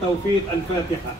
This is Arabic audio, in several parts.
بالتوفيق الفاتحة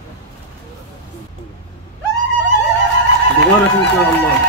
مبارك إن شاء الله